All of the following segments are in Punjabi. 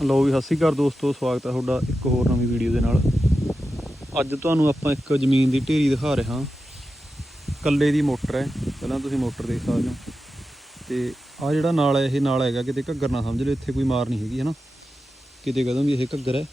ਲੋ ਵੀ, ਸਤਿ ਸ਼੍ਰੀ ਅਕਾਲ ਦੋਸਤੋ, ਸਵਾਗਤ ਹੈ ਤੁਹਾਡਾ ਇੱਕ ਹੋਰ ਨਵੀਂ ਵੀਡੀਓ ਦੇ ਨਾਲ। ਅੱਜ ਤੁਹਾਨੂੰ ਆਪਾਂ ਇੱਕ ਜ਼ਮੀਨ ਦੀ ਢੇਰੀ ਦਿਖਾ ਰਹੇ ਹਾਂ। ਕੱਲੇ ਦੀ ਮੋਟਰ ਹੈ। ਪਹਿਲਾਂ ਤੁਸੀਂ ਮੋਟਰ ਦੇਖ ਸਕਦੇ ਹੋ। ਤੇ ਆ ਜਿਹੜਾ ਨਾਲ ਹੈ, ਇਹ ਨਾਲ ਹੈਗਾ ਕਿਤੇ ਘੱਗਰ ਨਾ ਸਮਝ ਲਿਓ, ਇੱਥੇ ਕੋਈ ਮਾਰ ਨਹੀਂ ਹੈਗੀ, ਹਨਾ? ਕਿਤੇ ਕਹਦੋਂ ਵੀ ਇਹ ਘੱਗਰ ਹੈ।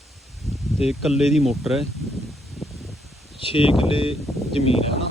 ਤੇ ਕੱਲੇ ਦੀ ਮੋਟਰ ਹੈ। 6 ਕਿੱਲੇ ਜ਼ਮੀਨ ਹੈ, ਹਨਾ?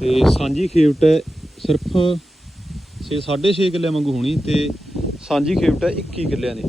ਤੇ ਸਾਂਝੀ ਖੇਵਟ ਹੈ ਸਿਰਫ 6 6.5 ਕਿੱਲੇ ਵਾਂਗੂ ਹੋਣੀ ਤੇ ਸਾਂਝੀ ਖੇਵਟ ਹੈ 21 ਕਿੱਲਿਆਂ ਦੀ।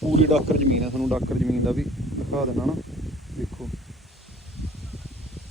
ਪੂਰੀ ਡਾਕਰ ਜ਼ਮੀਨ ਹੈ, ਤੁਹਾਨੂੰ ਡਾਕਰ ਜ਼ਮੀਨ ਦਾ ਵੀ ਦਿਖਾ ਦਿੰਦਾ ਨਾ। ਦੇਖੋ।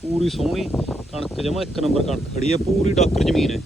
ਪੂਰੀ ਸੋਹਣੀ ਕਣਕ ਜਮਾ ਇੱਕ ਨੰਬਰ ਕਣਕ ਖੜੀ ਹੈ, ਪੂਰੀ ਡਾਕਰ ਜ਼ਮੀਨ ਹੈ।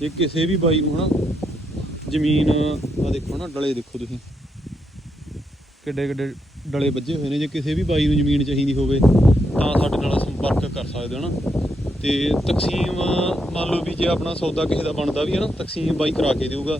ਜੇ ਕਿਸੇ ਵੀ ਬਾਈ ਨੂੰ ਹਨਾ ਜ਼ਮੀਨ ਆ ਦੇਖੋ ਨਾ, ਡਲੇ ਦੇਖੋ ਤੁਸੀਂ। ਕਿੱਡੇ ਕਿੱਡੇ ਡਲੇ ਵੱਜੇ ਹੋਏ ਨੇ। ਜੇ ਕਿਸੇ ਵੀ ਬਾਈ ਨੂੰ ਜ਼ਮੀਨ ਚਾਹੀਦੀ ਹੋਵੇ, ਤਾਂ ਸਾਡੇ ਨਾਲ ਸੰਪਰਕ ਕਰ ਸਕਦੇ ਹੋ ਨਾ। ਤੇ ਤਕਸੀਮ ਮੰਨ ਲਓ ਵੀ ਜੇ ਆਪਣਾ ਸੌਦਾ ਕਿਸੇ ਦਾ ਬਣਦਾ ਵੀ ਹੈ ਨਾ, ਤਕਸੀਮ ਬਾਈ ਕਰਾ ਕੇ ਦੇਊਗਾ।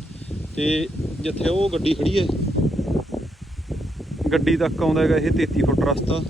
ਤੇ ਜਿੱਥੇ ਉਹ ਗੱਡੀ ਖੜੀ ਹੈ। ਗੱਡੀ ਤੱਕ ਆਉਂਦਾ ਹੈਗਾ ਇਹ 33 ਫੁੱਟ ਰਸਤਾ।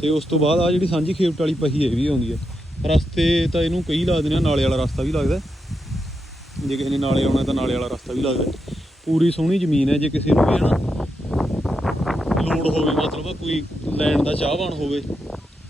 ਤੇ ਉਸ ਤੋਂ ਬਾਅਦ ਆ ਜਿਹੜੀ ਸਾਂਝੀ ਖੇਪਟ ਵਾਲੀ ਪਹੀ ਇਹ ਵੀ ਆਉਂਦੀ ਹੈ। ਰਸਤੇ ਤਾਂ ਇਹਨੂੰ ਕਈ ਲੱਗਦੇ ਨੇ ਨਾਲੇ ਵਾਲਾ ਰਸਤਾ ਵੀ ਲੱਗਦਾ। ਜੇ ਕਿਸੇ ਨੇ ਨਾਲੇ ਆਉਣਾ ਤਾਂ ਨਾਲੇ ਵਾਲਾ ਰਸਤਾ ਵੀ ਲੱਗਦਾ। ਪੂਰੀ ਸੋਹਣੀ ਜ਼ਮੀਨ ਹੈ, ਜੇ ਕਿਸੇ ਨੂੰ ਵੀ ਹੈ ਨਾ ਲੋੜ ਹੋਵੇ, ਮਤਲਬ ਕੋਈ ਲੈਣ ਦਾ ਚਾਹਵਾਨ ਹੋਵੇ,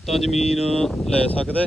ਤਾਂ ਜ਼ਮੀਨ ਲੈ ਸਕਦਾ ਹੈ।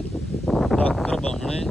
ਡਾਕਰ ਬਾਹਣਾ ਹੈ।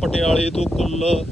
ਪਟਿਆਲੇ ਤੋਂ ਕੁੱਲ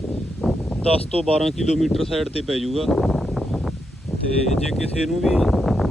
10 ਤੋਂ 12 ਕਿਲੋਮੀਟਰ ਸਾਈਡ ਤੇ ਪੈ ਜਾਊਗਾ। ਤੇ ਜੇ ਕਿਸੇ ਨੂੰ ਵੀ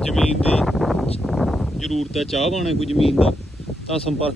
ਜ਼ਮੀਨ ਦੀ ਜ਼ਰੂਰਤ ਹੈ, ਚਾਹ ਹੈ, ਕੋਈ ਜ਼ਮੀਨ ਦਾ, ਤਾਂ ਸੰਪਰਕ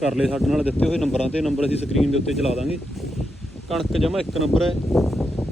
ਕਰ ਲੈ ਸਾਡੇ ਨਾਲ, ਦਿੱਤੇ ਹੋਏ ਨੰਬਰਾਂ ਤੇ। ਨੰਬਰ ਅਸੀਂ ਸਕਰੀਨ ਦੇ ਉੱਤੇ ਚਲਾ ਦਾਂਗੇ। ਕਣਕ ਜਮਾ ਇੱਕ ਨੰਬਰ ਹੈ।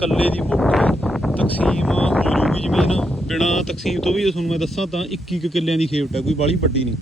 ਕੱਲੇ ਦੀ ਮੋਟਰ ਹੈ। ਤਕਸੀਮ ਹੋ ਜੂਗੀ ਜ਼ਮੀਨ। ਬਿਨਾ ਤਕਸੀਮ ਤੋਂ ਵੀ ਤੁਹਾਨੂੰ ਮੈਂ ਦੱਸਾਂ, ਤਾਂ 21 ਕੁ ਕਿੱਲਿਆਂ ਦੀ ਖੇਵਟ ਹੈ। ਕੋਈ ਬਾਲੀ ਵੱਡੀ ਨਹੀਂ।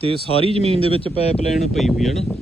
ਤੇ ਸਾਰੀ ਜ਼ਮੀਨ ਦੇ ਵਿੱਚ ਪਾਈਪਲਾਈਨ ਪਈ ਹੋਈ ਹੈ ਨਾ।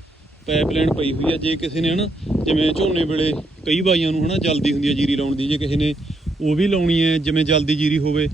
ਪਾਈਪਲਾਈਨ ਪਈ ਹੋਈ ਆ, ਜੇ ਕਿਸੇ ਨੇ ਹਨਾ, ਜਿਵੇਂ ਝੋਨੇ ਵੇਲੇ ਕਈ ਬਾਈਆਂ ਨੂੰ ਹਨਾ ਜਲਦੀ ਹੁੰਦੀ ਹੈ ਜੀਰੀ ਲਾਉਣ ਦੀ, ਜੇ ਕਿਸੇ ਨੇ ਉਹ ਵੀ ਲਾਉਣੀ ਹੈ, ਜਿਵੇਂ ਜਲਦੀ ਜੀਰੀ ਹੋਵੇ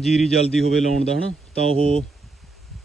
ਜੀਰੀ ਜਲਦੀ ਹੋਵੇ ਲਾਉਣ ਦਾ ਹਨਾ, ਤਾਂ ਉਹ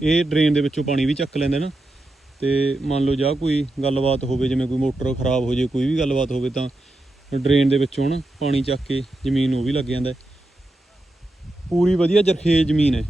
ਇਹ ਡਰੇਨ ਦੇ ਵਿੱਚੋਂ ਪਾਣੀ ਵੀ ਚੱਕ ਲੈਂਦੇ ਨਾ। ਤੇ ਮੰਨ ਲਓ ਜਾਂ ਕੋਈ ਗੱਲਬਾਤ ਹੋਵੇ, ਜਿਵੇਂ ਕੋਈ ਮੋਟਰ ਖਰਾਬ ਹੋ ਜੇ, ਕੋਈ ਵੀ ਗੱਲਬਾਤ ਹੋਵੇ, ਤਾਂ ਡਰੇਨ ਦੇ ਵਿੱਚੋਂ ਨਾ ਪਾਣੀ ਚੱਕ ਕੇ ਜ਼ਮੀਨ ਨੂੰ ਉਹ ਵੀ ਲੱਗ ਜਾਂਦਾ ਪੂਰੀ ਵਧੀਆ ਜਰਖੇਜ਼ ਜ਼ਮੀਨ ਹੈ।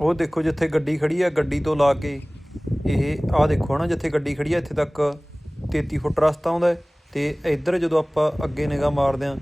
ਉਹ ਦੇਖੋ ਜਿੱਥੇ ਗੱਡੀ ਖੜੀ ਹੈ ਗੱਡੀ ਤੋਂ ਲਾ ਕੇ ਇਹ ਆਹ ਦੇਖੋ ਨਾ, ਜਿੱਥੇ ਗੱਡੀ ਖੜੀ ਹੈ ਇੱਥੇ ਤੱਕ 33 ਫੁੱਟ ਰਸਤਾ ਆਉਂਦਾ ਹੈ ਤੇ ਇੱਧਰ ਜਦੋਂ ਆਪਾਂ ਅੱਗੇ ਨਿਗਾਹ ਮਾਰਦੇ ਆਂ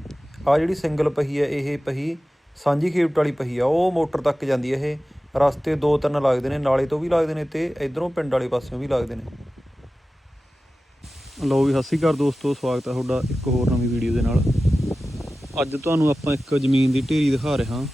ਆ ਜਿਹੜੀ ਸਿੰਗਲ ਪਹੀ ਹੈ, ਇਹ ਪਹੀ ਸਾਂਝੀ ਖੇਪਟ ਵਾਲੀ ਪਹੀ ਆ, ਉਹ ਮੋਟਰ ਤੱਕ ਜਾਂਦੀ ਹੈ ਇਹ। ਰਸਤੇ ਦੋ ਤਿੰਨ ਲੱਗਦੇ ਨੇ, ਨਾਲੇ ਤੋਂ ਵੀ ਲੱਗਦੇ ਨੇ ਤੇ ਇਧਰੋਂ ਪਿੰਡ ਵਾਲੇ ਪਾਸਿਓਂ ਵੀ ਲੱਗਦੇ ਨੇ। ਲੋ ਵੀ ਸਤਿ ਸ਼੍ਰੀ ਅਕਾਲ ਦੋਸਤੋ, ਸਵਾਗਤ ਹੈ ਤੁਹਾਡਾ ਇੱਕ ਹੋਰ ਨਵੀਂ ਵੀਡੀਓ ਦੇ ਨਾਲ। ਅੱਜ ਤੁਹਾਨੂੰ ਆਪਾਂ ਇੱਕ ਜ਼ਮੀਨ ਦੀ ਢੇਰੀ ਦਿਖਾ ਰਹੇ ਹਾਂ।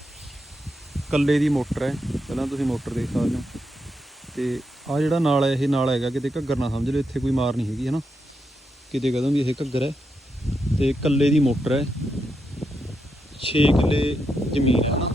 ਕੱਲੇ ਦੀ ਮੋਟਰ ਹੈ, ਪਹਿਲਾਂ ਤੁਸੀਂ ਮੋਟਰ ਦੇਖ ਸਕਦੇ ਹੋ। ਤੇ ਆ ਜਿਹੜਾ ਨਾਲ ਹੈ, ਇਹ ਨਾਲ ਹੈਗਾ, ਕਿਤੇ ਘੱਗਰ ਨਾ ਸਮਝ ਲਓ, ਇੱਥੇ ਕੋਈ ਮਾਰ ਨਹੀਂ ਹੈਗੀ, ਹਨਾ? ਕਿਤੇ ਕਹਦੋਂ ਵੀ ਇਹ ਘੱਗਰ ਹੈ ਤੇ ਕੱਲੇ ਦੀ ਮੋਟਰ ਹੈ। 6 ਕਿੱਲੇ ਜ਼ਮੀਨ ਹੈ, ਹਨਾ?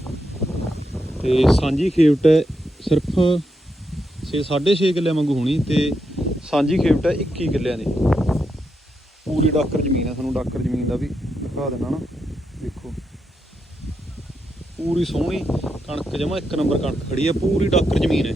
ਤੇ ਸਾਂਝੀ ਖੇਵਟ ਹੈ ਸਿਰਫ 6 6.5 ਕਿੱਲੇ ਵਾਂਗੂ ਹੋਣੀ ਤੇ ਸਾਂਝੀ ਖੇਵਟ ਹੈ 21 ਕਿੱਲਿਆਂ ਦੀ। ਪੂਰੀ ਡਾਕਰ ਜ਼ਮੀਨ ਹੈ, ਤੁਹਾਨੂੰ ਡਾਕਰ ਜ਼ਮੀਨ ਦਾ ਵੀ ਦਿਖਾ ਦਿੰਦਾ ਨਾ ਦੇਖੋ ਪੂਰੀ ਸੋਹਣੀ ਕਣਕ ਜਮਾ ਇੱਕ ਨੰਬਰ ਕਣਕ ਖੜੀ ਹੈ, ਪੂਰੀ ਡਾਕਰ ਜ਼ਮੀਨ ਹੈ।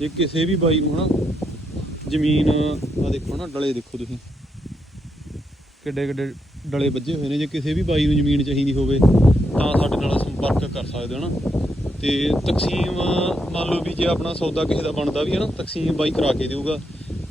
ਜੇ ਕਿਸੇ ਵੀ ਬਾਈ ਨੂੰ ਹਨਾ, ਜ਼ਮੀਨ ਆ ਦੇਖੋ ਨਾ ਡਲੇ ਦੇਖੋ ਤੁਸੀਂ। ਕਿੱਡੇ ਕਿੱਡੇ ਡਲੇ ਵੱਜੇ ਹੋਏ ਨੇ, ਜੇ ਕਿਸੇ ਵੀ ਬਾਈ ਨੂੰ ਜ਼ਮੀਨ ਚਾਹੀਦੀ ਹੋਵੇ, ਤਾਂ ਸਾਡੇ ਨਾਲ ਸੰਪਰਕ ਕਰ ਸਕਦੇ ਹੋ ਨਾ ਤੇ ਤਕਸੀਮ, ਮੰਨ ਲਓ ਵੀ ਜੇ ਆਪਣਾ ਸੌਦਾ ਕਿਸੇ ਦਾ ਬਣਦਾ ਵੀ ਹੈ ਨਾ, ਤਕਸੀਮ ਬਾਈ ਕਰਾ ਕੇ ਦੇਊਗਾ।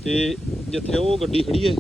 ਤੇ ਜਿੱਥੇ ਉਹ ਗੱਡੀ ਖੜੀ ਹੈ,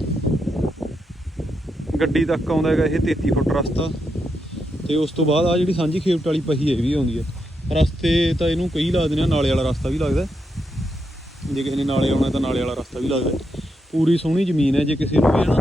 ਗੱਡੀ ਤੱਕ ਆਉਂਦਾ ਹੈਗਾ ਇਹ 33 ਫੁੱਟ ਰਸਤਾ। ਤੇ ਉਸ ਤੋਂ ਬਾਅਦ ਆ ਜਿਹੜੀ ਸਾਂਝੀ ਖੇਪਟ ਵਾਲੀ ਪਹੀ ਇਹ ਵੀ ਆਉਂਦੀ ਹੈ। ਰਸਤੇ ਤਾਂ ਇਹਨੂੰ ਕਈ ਲੱਗਦੇ ਨੇ ਨਾਲੇ ਵਾਲਾ ਰਸਤਾ ਵੀ ਲੱਗਦਾ। ਜੇ ਕਿਸੇ ਨੇ ਨਾਲੇ ਆਉਣਾ ਤਾਂ ਨਾਲੇ ਵਾਲਾ ਰਸਤਾ ਵੀ ਲੱਗਦਾ ਪੂਰੀ ਸੋਹਣੀ ਜ਼ਮੀਨ ਹੈ, ਜੇ ਕਿਸੇ ਨੂੰ ਵੀ ਹੈ ਨਾ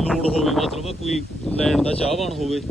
ਲੋੜ ਹੋਵੇ, ਮਤਲਬ ਕੋਈ ਲੈਣ ਦਾ ਚਾਹਵਾਨ ਹੋਵੇ,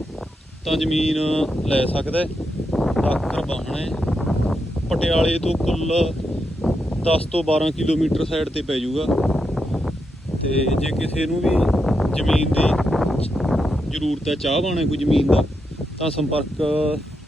ਤਾਂ ਜ਼ਮੀਨ ਲੈ ਸਕਦਾ ਹੈ। ਡਾਕਰ ਬਾਹਣਾ ਹੈ। ਪਟਿਆਲੇ ਤੋਂ ਕੁੱਲ 10 ਤੋਂ 12 ਕਿਲੋਮੀਟਰ ਸਾਈਡ ਤੇ ਪੈ ਜਾਊਗਾ। ਤੇ ਜੇ ਕਿਸੇ ਨੂੰ ਵੀ ਜ਼ਮੀਨ ਦੀ ਜ਼ਰੂਰਤ ਹੈ, ਚਾਹਵਾਨ ਹੈ ਕੋਈ ਜ਼ਮੀਨ ਦਾ, ਤਾਂ ਸੰਪਰਕ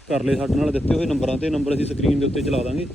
ਕਰ ਲੈ ਸਾਡੇ ਨਾਲ, ਦਿੱਤੇ ਹੋਏ ਨੰਬਰਾਂ ਤੇ। ਨੰਬਰ ਅਸੀਂ ਸਕਰੀਨ ਦੇ ਉੱਤੇ ਚਲਾ ਦਾਂਗੇ।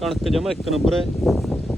ਕਣਕ ਜਮਾ ਇੱਕ ਨੰਬਰ ਹੈ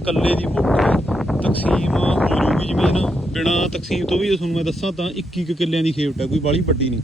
ਕੱਲੇ ਦੀ ਮੋਟਰ ਹੈ। ਤਕਸੀਮ ਹੋ ਜੂਗੀ ਜ਼ਮੀਨ ਬਿਨਾ ਤਕਸੀਮ ਤੋਂ ਵੀ ਤੁਹਾਨੂੰ ਮੈਂ ਦੱਸਾਂ ਤਾਂ 21 ਕੁ ਕਿੱਲਿਆਂ ਦੀ ਖੇਵਟ ਹੈ, ਕੋਈ ਬਾਲੀ ਵੱਡੀ ਨਹੀਂ।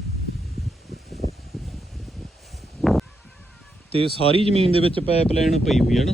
ਤੇ ਸਾਰੀ ਜ਼ਮੀਨ ਦੇ ਵਿੱਚ ਪਾਈਪਲਾਈਨ ਪਈ ਹੋਈ ਹੈ ਨਾ।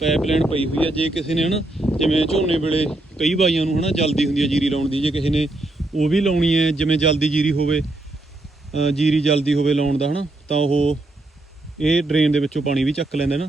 ਪਾਈਪਲਾਈਨ ਪਈ ਹੋਈ ਹੈ, ਜੇ ਕਿਸੇ ਨੇ ਹਨਾ, ਜਿਵੇਂ ਝੋਨੇ ਵੇਲੇ ਕਈ ਬਾਈਆਂ ਨੂੰ ਹਨਾ, ਜਲਦੀ ਹੁੰਦੀ ਹੈ ਜੀਰੀ ਲਾਉਣ ਦੀ, ਜੇ ਕਿਸੇ ਨੇ ਉਹ ਵੀ ਲਾਉਣੀ ਹੈ, ਜਿਵੇਂ ਜਲਦੀ ਜੀਰੀ ਹੋਵੇ ਜੀਰੀ ਜਲਦੀ ਹੋਵੇ ਲਾਉਣ ਦਾ ਹਨਾ, ਤਾਂ ਉਹ ਇਹ ਡਰੇਨ ਦੇ ਵਿੱਚੋਂ ਪਾਣੀ ਵੀ ਚੱਕ ਲੈਂਦੇ ਨਾ।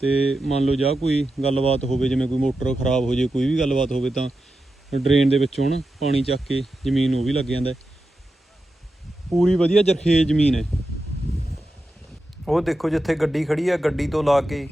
ਤੇ ਮੰਨ ਲਓ ਜਾਂ ਕੋਈ ਗੱਲਬਾਤ ਹੋਵੇ, ਜਿਵੇਂ ਕੋਈ ਮੋਟਰ ਖਰਾਬ ਹੋ ਜੇ, ਕੋਈ ਵੀ ਗੱਲਬਾਤ ਹੋਵੇ ਤਾਂ ਡਰੇਨ ਦੇ ਵਿੱਚੋਂ ਨਾ ਪਾਣੀ ਚੱਕ ਕੇ ਜ਼ਮੀਨ ਉਹ ਵੀ ਲੱਗ ਜਾਂਦਾ ਪੂਰੀ ਵਧੀਆ ਜਰਖੇ ਜ਼ਮੀਨ ਹੈ। ਉਹ ਦੇਖੋ ਜਿੱਥੇ ਗੱਡੀ ਖੜੀ ਹੈ ਗੱਡੀ ਤੋਂ ਲਾ ਕੇ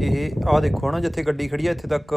ਇਹ, ਆਹ ਦੇਖੋ ਨਾ ਜਿੱਥੇ ਗੱਡੀ ਖੜੀ ਹੈ ਇੱਥੇ ਤੱਕ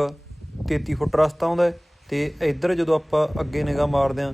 33 ਫੁੱਟ ਰਸਤਾ ਆਉਂਦਾ ਹੈ ਤੇ ਇੱਧਰ ਜਦੋਂ ਆਪਾਂ ਅੱਗੇ ਨਿਗਾਹ ਮਾਰਦੇ ਹਾਂ,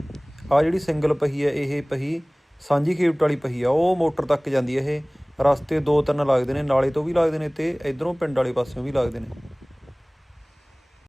ਆਹ ਜਿਹੜੀ ਸਿੰਗਲ ਪਹੀ ਹੈ, ਇਹ ਪਹੀ ਸਾਂਝੀ ਖੇਪਟ ਵਾਲੀ ਪਹੀ ਆ, ਉਹ ਮੋਟਰ ਤੱਕ ਜਾਂਦੀ ਹੈ ਇਹ। ਰਸਤੇ ਦੋ ਤਿੰਨ ਲੱਗਦੇ ਨੇ, ਨਾਲੇ ਤੋਂ ਵੀ ਲੱਗਦੇ ਨੇ ਤੇ ਇਧਰੋਂ ਪਿੰਡ ਵਾਲੇ ਪਾਸਿਓਂ ਵੀ ਲੱਗਦੇ ਨੇ।